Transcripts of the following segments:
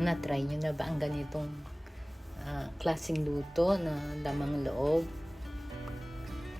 Na-try nyo na ba ang ganitong ah, klaseng luto na lamang loob?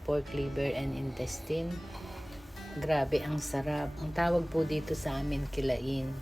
Pork liver and intestine. Grabe, ang sarap. Ang tawag po dito sa amin, kilain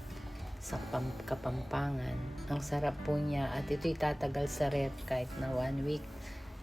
sa Pam- Kapampangan. Ang sarap po niya at ito'y tatagal sa ref kahit na one week.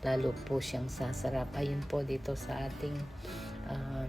Lalo po siyang sasarap. Ayun po dito sa ating ah,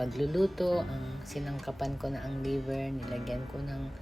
pagluluto. Ang sinangkapan ko na ang liver, nilagyan ko ng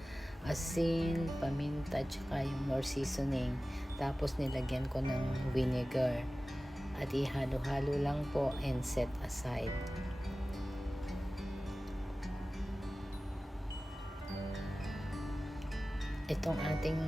asin, paminta, tsaka yung more seasoning. Tapos nilagyan ko ng vinegar. At ihalo-halo lang po and set aside. itong ating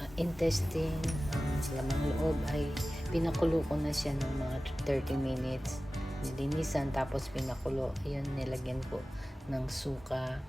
uh, intestine, uh, lamang loob ay pinakulo ko na siya ng mga 30 minutes. Nilinisan tapos pinakulo. Ayun, nilagyan ko ng suka,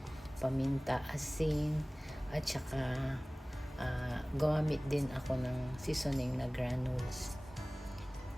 paminta, asin, at saka uh, gumamit din ako ng seasoning na granules.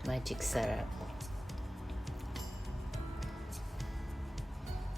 Magic sarap.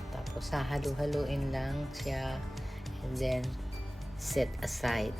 Tapos hahalo-haluin lang siya and then set aside.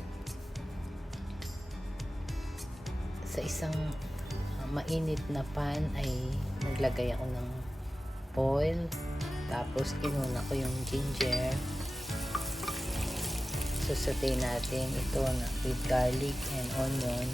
Sa isang uh, mainit na pan ay naglagay ako ng oil. Tapos inuna ko yung ginger. Susutay natin ito na with garlic and onion.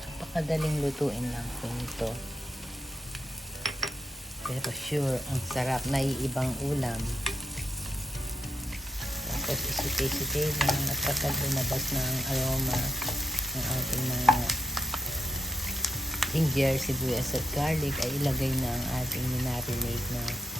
Napakadaling lutuin lang po nito. Pero sure, ang sarap na ibang ulam. Tapos isutay-sutay lang kapag lumabas na ang aroma ng ating mga ginger, sibuyas at garlic ay ilagay na ang ating minarinate na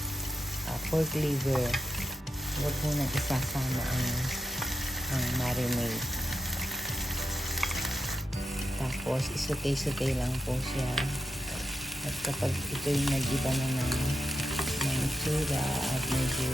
ah, pork liver. Huwag mo nang isasama ang, ang marinade. Tapos isutay-sutay lang po siya. At kapag ito'y nag-iba na ng, ng itsura at medyo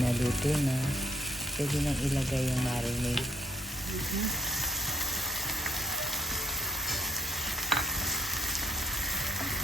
naluto na, pwede nang ilagay yung marinade.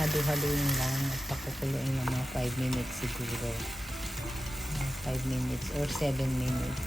Halo-haloin lang at pakukuluin ng mga 5 minutes siguro. 5 minutes or 7 minutes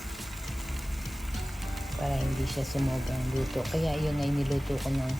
para hindi siya sumobrang luto. Kaya yun ay niluto ko ng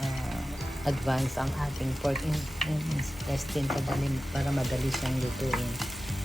ah, advance ang ating pork in, in intestine padali, para madali siyang lutuin.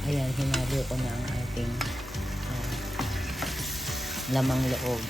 Ayan, hinalo ko na ang ating ah, lamang loob.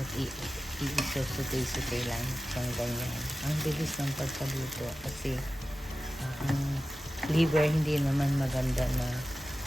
At i- iisosutay-sutay lang siyang ganyan. Ang bilis ng pagkaluto kasi ah, ang liver hindi naman maganda na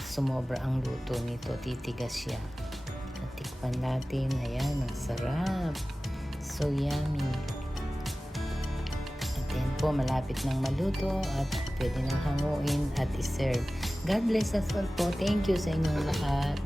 sumobra ang luto nito. Titigas siya. Natikpan natin. Ayan, ang sarap. So yummy. At yan po, malapit ng maluto at pwede nang hanguin at iserve. God bless us all po. Thank you sa inyong lahat.